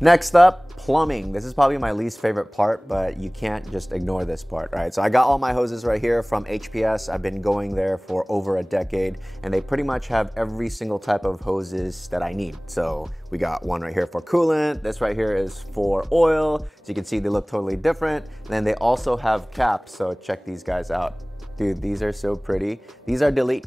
Next up, plumbing. This is probably my least favorite part, but you can't just ignore this part, right? So I got all my hoses right here from HPS. I've been going there for over a decade, and they pretty much have every single type of hoses that I need. So we got one right here for coolant. This right here is for oil. As you can see, they look totally different. And then they also have caps, so check these guys out. Dude, these are so pretty. These are delete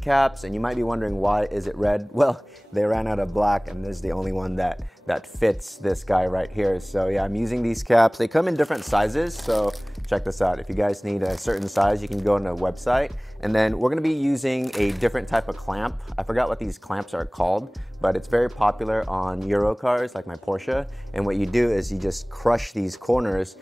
caps, and you might be wondering why is it red? Well, they ran out of black, and this is the only one that, that fits this guy right here. So yeah, I'm using these caps. They come in different sizes, so check this out. If you guys need a certain size, you can go on the website. And then we're gonna be using a different type of clamp. I forgot what these clamps are called, but it's very popular on Euro cars like my Porsche. And what you do is you just crush these corners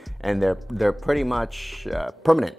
and they're, they're pretty much uh, permanent.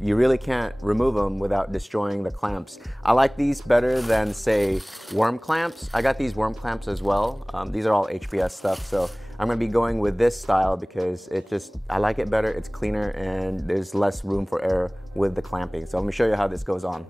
You really can't remove them without destroying the clamps. I like these better than say worm clamps. I got these worm clamps as well. Um, these are all HPS stuff. So I'm gonna be going with this style because it just, I like it better, it's cleaner, and there's less room for error with the clamping. So let me show you how this goes on.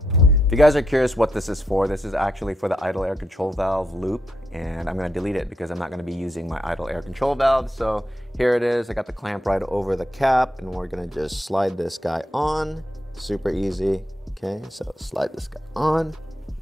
If you guys are curious what this is for, this is actually for the idle air control valve loop, and I'm gonna delete it because I'm not gonna be using my idle air control valve. So here it is, I got the clamp right over the cap, and we're gonna just slide this guy on, super easy. Okay, so slide this guy on.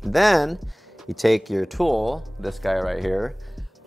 Then you take your tool, this guy right here,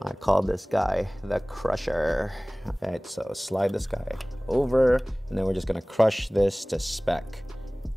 I call this guy the crusher. All right, so slide this guy over, and then we're just gonna crush this to spec.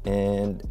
And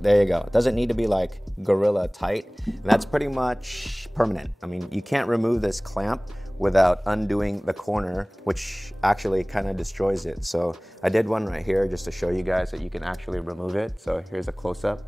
there you go. It doesn't need to be like gorilla tight. And that's pretty much permanent. I mean, you can't remove this clamp without undoing the corner, which actually kind of destroys it. So I did one right here just to show you guys that you can actually remove it. So here's a close up.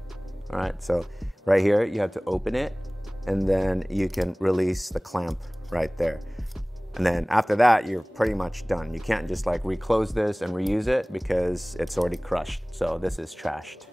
All right, so right here, you have to open it and then you can release the clamp right there. And then after that, you're pretty much done. You can't just like reclose this and reuse it because it's already crushed. So this is trashed.